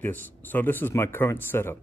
this. So this is my current setup.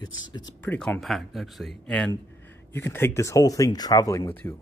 It's it's pretty compact actually, and you can take this whole thing traveling with you.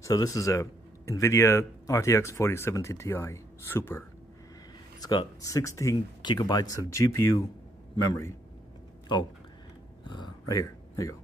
So this is a NVIDIA RTX 4070 Ti Super. It's got 16 gigabytes of GPU memory. Oh, uh, right here. There you go.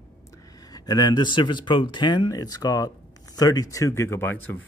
And then this Surface Pro 10, it's got 32 gigabytes of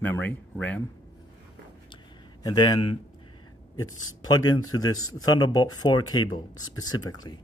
memory, RAM. And then it's plugged into this Thunderbolt 4 cable specifically.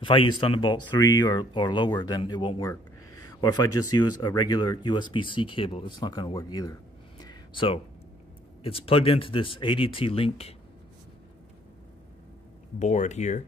If I use Thunderbolt 3 or, or lower, then it won't work. Or if I just use a regular USB-C cable, it's not going to work either. So, it's plugged into this ADT Link board here.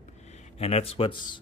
And that's what's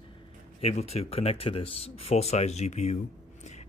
able to connect to this full-size GPU.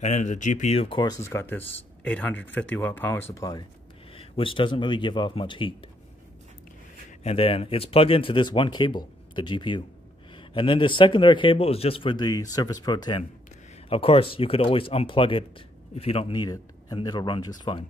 And then the GPU, of course, has got this 850 watt power supply, which doesn't really give off much heat. And then it's plugged into this one cable, the GPU. And then the secondary cable is just for the Surface Pro 10. Of course, you could always unplug it if you don't need it, and it'll run just fine.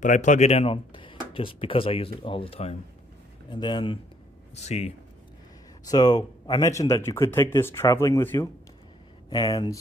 But I plug it in on just because I use it all the time. And then, let's see. So I mentioned that you could take this traveling with you. And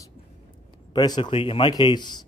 basically, in my case,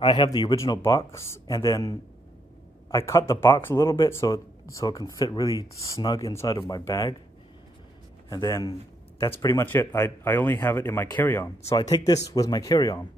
I have the original box, and then I cut the box a little bit so so it can fit really snug inside of my bag. And then that's pretty much it. I, I only have it in my carry-on. So I take this with my carry-on.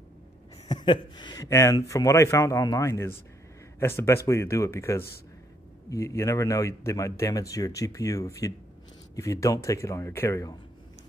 and from what I found online is that's the best way to do it because you, you never know they might damage your GPU if you if you don't take it on your carry-on.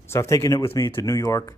So I've taken it with me to New York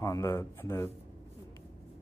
on the, on the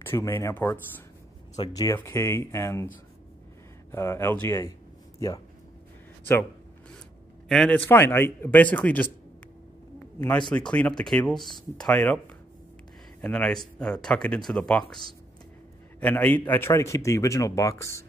two main airports. It's like JFK and uh, LGA. Yeah. So, and it's fine. I basically just nicely clean up the cables, tie it up, and then I uh, tuck it into the box. And I, I try to keep the original box,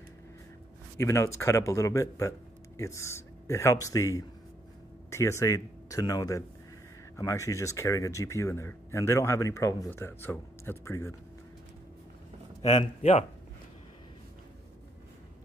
even though it's cut up a little bit, but it's it helps the TSA to know that I'm actually just carrying a GPU in there. And they don't have any problems with that, so that's pretty good. And yeah,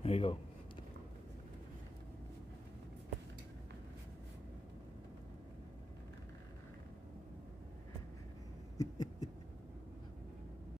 there you go.